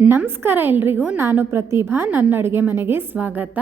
ನಮಸ್ಕಾರ ಎಲ್ರಿಗೂ, ನಾನು ಪ್ರತಿಭಾ, ನನ್ನ ಅಡುಗೆ ಮನೆಗೆ ಸ್ವಾಗತ.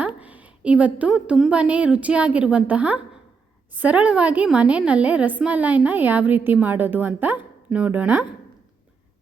ಇವತ್ತು ತುಂಬಾ ರುಚಿಯಾಗಿರುವಂತಹ, ಸರಳವಾಗಿ ಮನೆಯಲ್ಲೇ ರಸ್ಮಲಾಯ್ನ ಯಾವ ರೀತಿ ಮಾಡೋದು ಅಂತ ನೋಡೋಣ.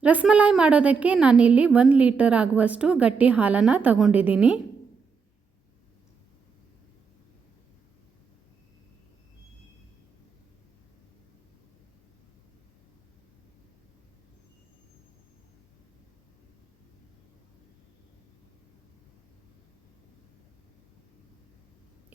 ರಸ್ಮಲಾಯ್ ಮಾಡೋದಕ್ಕೆ ನಾನಿಲ್ಲಿ ಒಂದು ಲೀಟರ್ ಆಗುವಷ್ಟು ಗಟ್ಟಿ ಹಾಲನ್ನು ತಗೊಂಡಿದ್ದೀನಿ.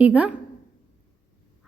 ಈಗ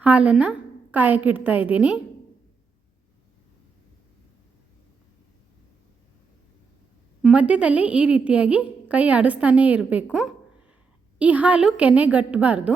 ಹಾಲನ್ನು ಕಾಯಕ್ಕಿಡ್ತಾ ಇದ್ದೀನಿ. ಮಧ್ಯದಲ್ಲಿ ಈ ರೀತಿಯಾಗಿ ಕೈ ಆಡಿಸ್ತಾನೇ ಇರಬೇಕು. ಈ ಹಾಲು ಕೆನೆಗಟ್ಟಬಾರ್ದು.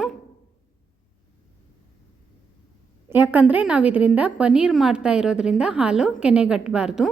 ಯಾಕಂದರೆ ನಾವು ಇದರಿಂದ ಪನೀರ್ ಮಾಡ್ತಾ ಇರೋದ್ರಿಂದ ಹಾಲು ಕೆನೆಗಟ್ಟಬಾರ್ದು.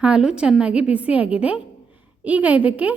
ಹಾಲು ಚೆನ್ನಾಗಿ ಬಿಸಿಯಾಗಿದೆ. ಈಗ ಇದಕ್ಕೆ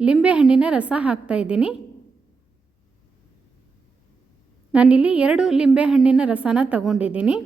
ಲಿಂಬೆಹಣ್ಣಿನ ರಸ ಹಾಕ್ತಾ ಇದ್ದೀನಿ. ನಾನಿಲ್ಲಿ ಎರಡು ಲಿಂಬೆಹಣ್ಣಿನ ರಸನ ತಗೊಂಡಿದ್ದೀನಿ.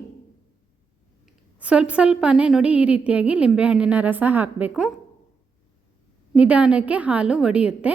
ಸ್ವಲ್ಪ ಸ್ವಲ್ಪನೇ ನೋಡಿ ಈ ರೀತಿಯಾಗಿ ಲಿಂಬೆಹಣ್ಣಿನ ರಸ ಹಾಕಬೇಕು. ನಿಧಾನಕ್ಕೆ ಹಾಲು ಒಡೆಯುತ್ತೆ.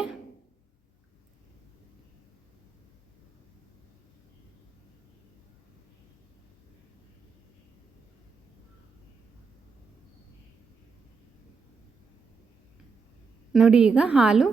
ನೋಡಿ ಈಗ ಹಾಲು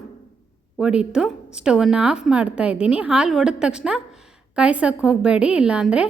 ಒಡೀತು. ಸ್ಟವನ್ನು ಆಫ್ ಮಾಡ್ತಾ ಇದ್ದೀನಿ. ಹಾಲು ಒಡೆದ ತಕ್ಷಣ ಕಾಯ್ಸೋಕ್ಕೆ ಹೋಗಬೇಡಿ. ಇಲ್ಲಾಂದರೆ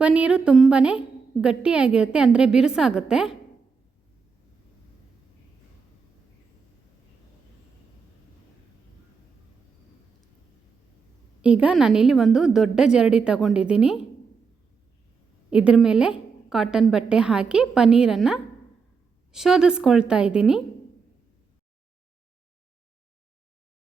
ಪನ್ನೀರು ತುಂಬಾ ಗಟ್ಟಿಯಾಗಿರುತ್ತೆ, ಅಂದರೆ ಬಿರುಸಾಗುತ್ತೆ. ಈಗ ನಾನಿಲ್ಲಿ ಒಂದು ದೊಡ್ಡ ಜರಡಿ ತಗೊಂಡಿದ್ದೀನಿ. ಇದ್ರ ಮೇಲೆ ಕಾಟನ್ ಬಟ್ಟೆ ಹಾಕಿ ಪನ್ನೀರನ್ನು ಶೋಧಿಸ್ಕೊಳ್ತಾ ಇದ್ದೀನಿ.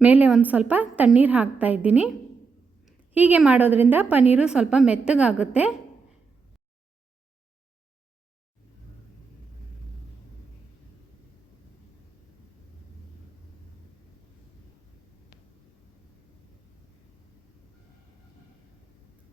ಮೇಲೆ ಒಂದು ಸ್ವಲ್ಪ ತಣ್ಣೀರು ಹಾಕ್ತಾ ಇದ್ದೀನಿ. ಹೀಗೆ ಮಾಡೋದ್ರಿಂದ ಪನ್ನೀರು ಸ್ವಲ್ಪ ಮೆತ್ತಗಾಗುತ್ತೆ.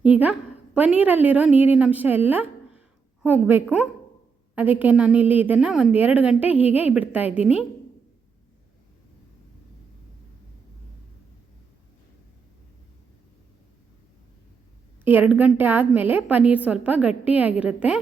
ಈಗ ಪನ್ನೀರಲ್ಲಿರೋ ನೀರಿನಂಶ ಎಲ್ಲ ಹೋಗಬೇಕು. ಅದಕ್ಕೆ ನಾನಿಲ್ಲಿ ಇದನ್ನು ಒಂದು ಎರಡು ಗಂಟೆ ಹೀಗೆ ಬಿಡ್ತಾ ಇದ್ದೀನಿ. ಎರಡು ಗಂಟೆ ಆದಮೇಲೆ ಪನ್ನೀರ್ ಸ್ವಲ್ಪ ಗಟ್ಟಿಯಾಗಿರುತ್ತೆ.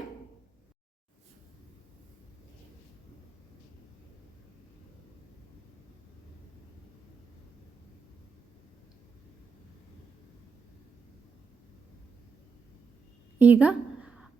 ಈಗ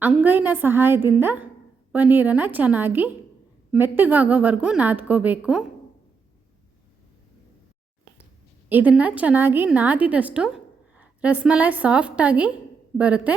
ಅಂಗೈನ ಸಹಾಯದಿಂದ ಪನ್ನೀರನ್ನು ಚೆನ್ನಾಗಿ ಮೆತ್ತಗಾಗೋವರೆಗೂ ನಾದ್ಕೋಬೇಕು. ಇದನ್ನು ಚೆನ್ನಾಗಿ ನಾದಿದಷ್ಟು ರಸಮಲಾಯಿ ಸಾಫ್ಟಾಗಿ ಬರುತ್ತೆ.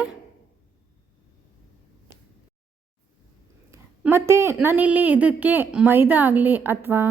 ಮತ್ತು ನಾನಿಲ್ಲಿ ಇದಕ್ಕೆ ಮೈದಾ ಆಗಲಿ ಅಥವಾ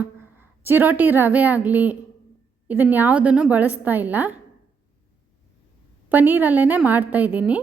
ಚಿರೋಟಿ ರವೆ ಆಗಲಿ ಇದನ್ನು ಯಾವುದನ್ನು ಬಳಸ್ತಾ ಇಲ್ಲ. ಪನ್ನೀರಲ್ಲೇ ಮಾಡ್ತಾಯಿದ್ದೀನಿ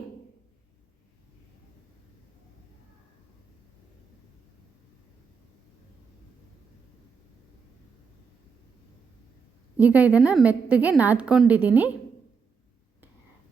ಈಗ ಇದನ್ನು ಮೆತ್ತಗೆ ನಾದ್ಕೊಂಡಿದ್ದೀನಿ.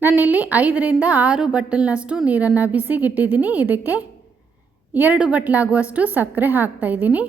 ನಾನಿಲ್ಲಿ ಐದರಿಂದ ಆರು ಬಟ್ಟಲ್ನಷ್ಟು ನೀರನ್ನು ಬಿಸಿಗಿಟ್ಟಿದ್ದೀನಿ. ಇದಕ್ಕೆ ಎರಡು ಬಟ್ಲಾಗುವಷ್ಟು ಸಕ್ಕರೆ ಹಾಕ್ತಾಯಿದ್ದೀನಿ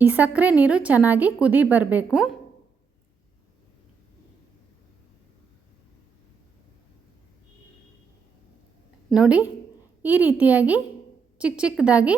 ಈ ಸಕ್ಕರೆ ನೀರು ಚೆನ್ನಾಗಿ ಕುದಿ ಬರಬೇಕು. ನೋಡಿ, ಈ ರೀತಿಯಾಗಿ ಚಿಕ್ಕ ಚಿಕ್ಕದಾಗಿ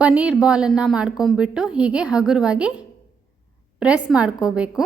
ಪನ್ನೀರ್ ಬಾಲನ್ನು ಮಾಡ್ಕೊಂಬಿಟ್ಟು ಹೀಗೆ ಹಗುರವಾಗಿ ಪ್ರೆಸ್ ಮಾಡ್ಕೋಬೇಕು.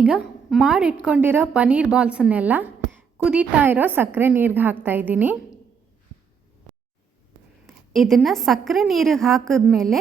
ಈಗ ಮಾಡಿಟ್ಕೊಂಡಿರೋ ಪನ್ನೀರ್ ಬಾಲ್ಸನ್ನೆಲ್ಲ ಕುದೀತಾ ಇರೋ ಸಕ್ಕರೆ ನೀರಿಗೆ ಹಾಕ್ತಾಯಿದ್ದೀನಿ ಇದನ್ನು ಸಕ್ಕರೆ ನೀರಿಗೆ ಹಾಕಿದ್ಮೇಲೆ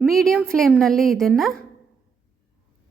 ಮೀಡಿಯಮ್ ಫ್ಲೇಮ್ನಲ್ಲಿ ಇದನ್ನು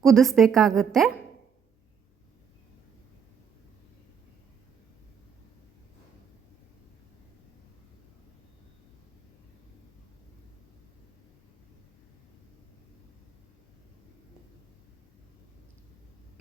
ಕುದಿಸ್ಬೇಕಾಗುತ್ತೆ.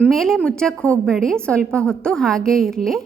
ಮೇಲೆ ಮುಚ್ಚಕ್ಕೆ ಹೋಗಬೇಡಿ, ಸ್ವಲ್ಪ ಹೊತ್ತು ಹಾಗೇ ಇರಲಿ.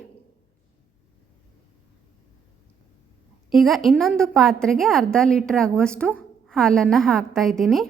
ಈಗ ಇನ್ನೊಂದು ಪಾತ್ರೆಗೆ ಅರ್ಧ ಲೀಟ್ರ್ ಆಗುವಷ್ಟು ಹಾಲನ್ನು ಹಾಕ್ತಾ ಇದ್ದೀನಿ.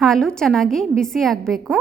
ಹಾಲು ಚೆನ್ನಾಗಿ ಬಿಸಿ ಆಗಬೇಕು.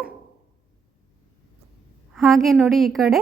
ಹಾಗೆ ನೋಡಿ ಈ ಕಡೆ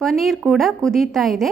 ಪನ್ನೀರ್ ಕೂಡ ಕುದೀತಾ ಇದೆ.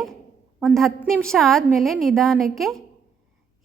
ಒಂದು ಹತ್ತು ನಿಮಿಷ ಆದಮೇಲೆ ನಿಧಾನಕ್ಕೆ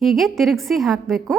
ಹೀಗೆ ತಿರುಗಿಸಿ ಹಾಕಬೇಕು.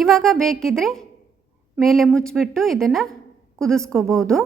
ಇವಾಗ ಬೇಕಿದ್ರೆ ಮೇಲೆ ಮುಚ್ಚಿಬಿಟ್ಟು ಇದನ್ನು ಕುದಿಸ್ಕೋಬೋದು.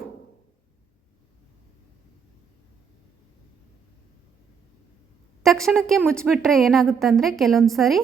ತಕ್ಷಣಕ್ಕೆ ಮುಚ್ಚಿಬಿಟ್ರೆ ಏನಾಗುತ್ತಂದರೆ ಕೆಲವೊಂದು ಸಾರಿ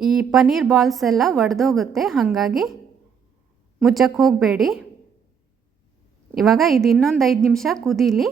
ಈ ಪನ್ನೀರ್ ಬಾಲ್ಸ್ ಎಲ್ಲ ಒಡೆದೋಗುತ್ತೆ, ಹಾಗಾಗಿ ಮುಚ್ಚಕ್ಕೆ ಹೋಗಬೇಡಿ. ಇವಾಗ ಇದು ಇನ್ನೊಂದು ಐದು ನಿಮಿಷ ಕುದೀಲಿ.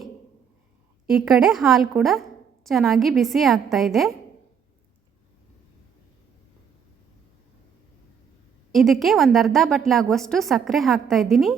ಈ ಕಡೆ ಹಾಲು ಕೂಡ ಚೆನ್ನಾಗಿ ಬಿಸಿ ಆಗ್ತಾ ಇದೆ. ಇದಕ್ಕೆ ಒಂದು ಅರ್ಧ ಬಟ್ಲಾಗುವಷ್ಟು ಸಕ್ಕರೆ ಹಾಕ್ತಾಯಿದ್ದೀನಿ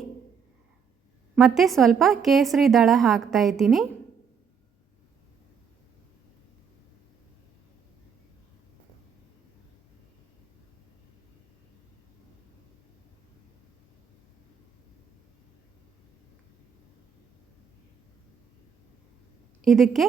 ಮತ್ತು ಸ್ವಲ್ಪ ಕೇಸರಿ ದಳ ಹಾಕ್ತಾಯಿದ್ದೀನಿ ಇದಕ್ಕೆ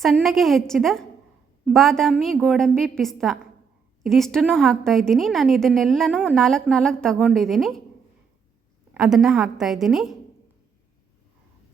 ಸಣ್ಣಗೆ ಹೆಚ್ಚಿದ ಬಾದಾಮಿ ಗೋಡಂಬಿ ಪಿಸ್ತಾ. ಇದಿಷ್ಟನ್ನು ಹಾಕ್ತಾಯಿದ್ದೀನಿ ನಾನು ಇದನ್ನೆಲ್ಲನೂ ನಾಲ್ಕು ನಾಲ್ಕು ತಗೊಂಡಿದ್ದೀನಿ. ಅದನ್ನು ಹಾಕ್ತಾಯಿದ್ದೀನಿ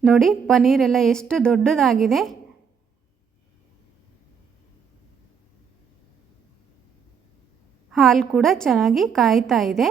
ನೋಡಿ, ಪನ್ನೀರೆಲ್ಲ ಎಷ್ಟು ದೊಡ್ಡದಾಗಿದೆ. ಹಾಲು ಕೂಡ ಚೆನ್ನಾಗಿ ಕಾಯ್ತಾ ಇದೆ.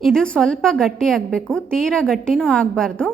ಇದು ಸ್ವಲ್ಪ ಗಟ್ಟಿಯಾಗಬೇಕು. ತೀರಾ ಗಟ್ಟಿನೂ ಆಗಬಾರ್ದು.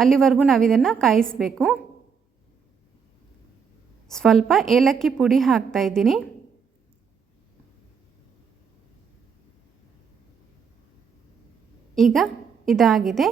ಅಲ್ಲಿವರೆಗೂ ನಾವು ಇದನ್ನು ಕಾಯಿಸಬೇಕು. ಸ್ವಲ್ಪ ಏಲಕ್ಕಿ ಪುಡಿ ಹಾಕ್ತಾ ಇದ್ದೀನಿ. ಈಗ ಇದಾಗಿದೆ.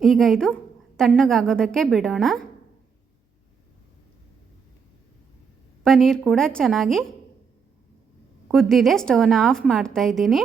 ಈಗ ಇದು ತಣ್ಣಗಾಗೋದಕ್ಕೆ ಬಿಡೋಣ. ಪನ್ನೀರ್ ಕೂಡ ಚೆನ್ನಾಗಿ ಕುದ್ದಿದೆ. ಸ್ಟವನ್ನು ಆಫ್ ಮಾಡ್ತಾ ಇದ್ದೀನಿ.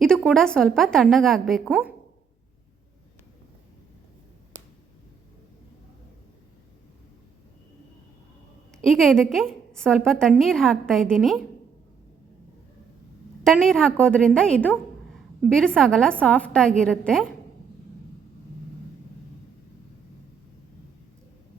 ಇದು ಕೂಡ ಸ್ವಲ್ಪ ತಣ್ಣಗಾಗಬೇಕು. ಈಗ ಇದಕ್ಕೆ ಸ್ವಲ್ಪ ತಣ್ಣೀರು ಹಾಕ್ತಾ ಇದ್ದೀನಿ. ತಣ್ಣೀರು ಹಾಕೋದ್ರಿಂದ ಇದು ಬಿರುಸಾಗಲ್ಲ ಸಾಫ್ಟಾಗಿರುತ್ತೆ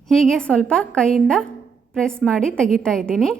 ಹೀಗೆ ಸ್ವಲ್ಪ ಕೈಯಿಂದ ಪ್ರೆಸ್ ಮಾಡಿ ತೆಗಿತಾ ಇದ್ದೀನಿ.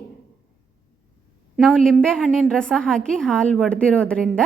ನಾವು ಲಿಂಬೆ ಹಣ್ಣಿನ ರಸ ಹಾಕಿ ಹಾಲು ಒಡೆದಿರೋದ್ರಿಂದ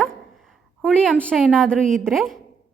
ಹುಳಿ ಅಂಶ ಏನಾದರೂ ಇದ್ದರೆ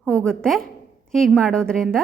ಹೋಗುತ್ತೆ. ಹೀಗೆ ಮಾಡೋದ್ರಿಂದ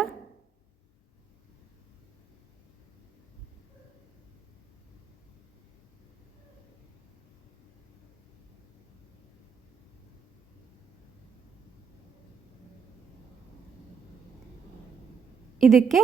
ಇದಕ್ಕೆ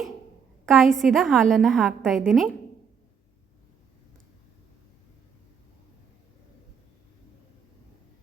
ಕಾಯಿಸಿದ ಹಾಲನ್ನು ಹಾಕ್ತಾ ಇದ್ದೀನಿ.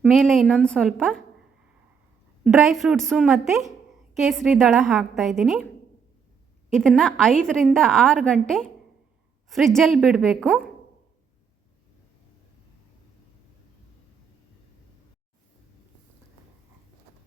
ಮೇಲೆ ಇನ್ನೊಂದು ಸ್ವಲ್ಪ ಡ್ರೈ ಫ್ರೂಟ್ಸು ಮತ್ತು ಕೇಸರಿ ದಳ ಹಾಕ್ತಾಯಿದ್ದೀನಿ ಇದನ್ನು ಐದರಿಂದ ಆರು ಗಂಟೆ ಫ್ರಿಜ್ಜಲ್ಲಿ ಬಿಡಬೇಕು.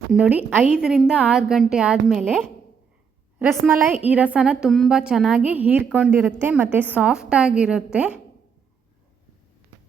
ನೋಡಿ, ಐದರಿಂದ ಆರು ಗಂಟೆ ಆದಮೇಲೆ ರಸಮಲೈ ಈ ರಸನ ತುಂಬ ಚೆನ್ನಾಗಿ ಹೀರ್ಕೊಂಡಿರುತ್ತೆ ಮತ್ತು ಸಾಫ್ಟಾಗಿರುತ್ತೆ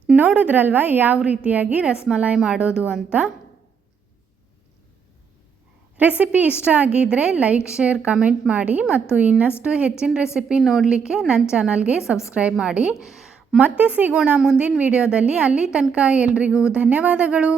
ನೋಡಿದ್ರಲ್ವ ಯಾವ ರೀತಿಯಾಗಿ ರಸಮಲೈ ಮಾಡೋದು ಅಂತ? ರೆಸಿಪಿ ಇಷ್ಟ ಆಗಿದ್ದರೆ ಲೈಕ್, ಶೇರ್, ಕಮೆಂಟ್ ಮಾಡಿ ಮತ್ತು ಇನ್ನಷ್ಟು ಹೆಚ್ಚಿನ ರೆಸಿಪಿ ನೋಡಲಿಕ್ಕೆ ನನ್ನ ಚಾನಲ್ಗೆ ಸಬ್ಸ್ಕ್ರೈಬ್ ಮಾಡಿ. ಮತ್ತೆ ಸಿಗೋಣ ಮುಂದಿನ ವಿಡಿಯೋದಲ್ಲಿ. ಅಲ್ಲಿ ತನಕ ಎಲ್ರಿಗೂ ಧನ್ಯವಾದಗಳು.